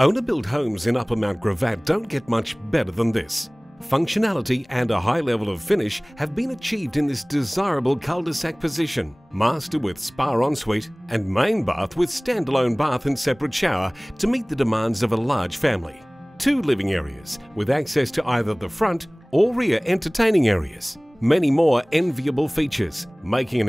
Owner-built homes in Upper Mount Gravatt don't get much better than this. Functionality and a high level of finish have been achieved in this desirable cul-de-sac position. Master with spa ensuite and main bath with standalone bath and separate shower to meet the demands of a large family. Two living areas with access to either the front or rear entertaining areas. Many more enviable features, making an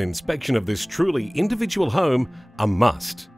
inspection of this truly individual home a must.